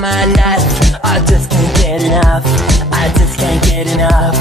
my life. I just can't get enough. I just can't get enough.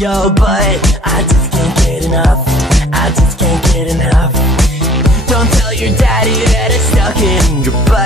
yo, but I just can't get enough. I just can't get enough. Don't tell your daddy that it's stuck in your butt.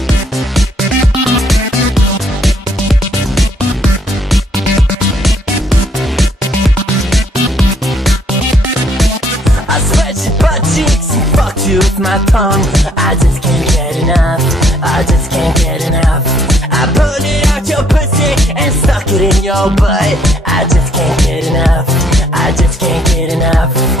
use my tongue. I just can't get enough. I just can't get enough. I put it out your pussy And suck it in your butt. I just can't get enough. I just can't get enough.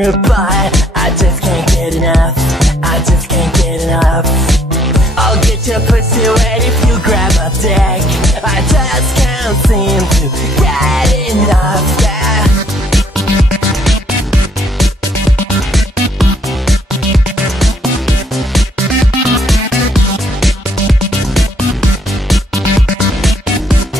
nearby I just can't get enough. I just can't get enough. I'll get your pussy wet if you